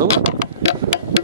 зовут?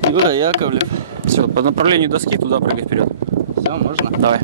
Юра Яковлев. Все, по направлению доски туда прыгай вперед. Все, можно? Давай.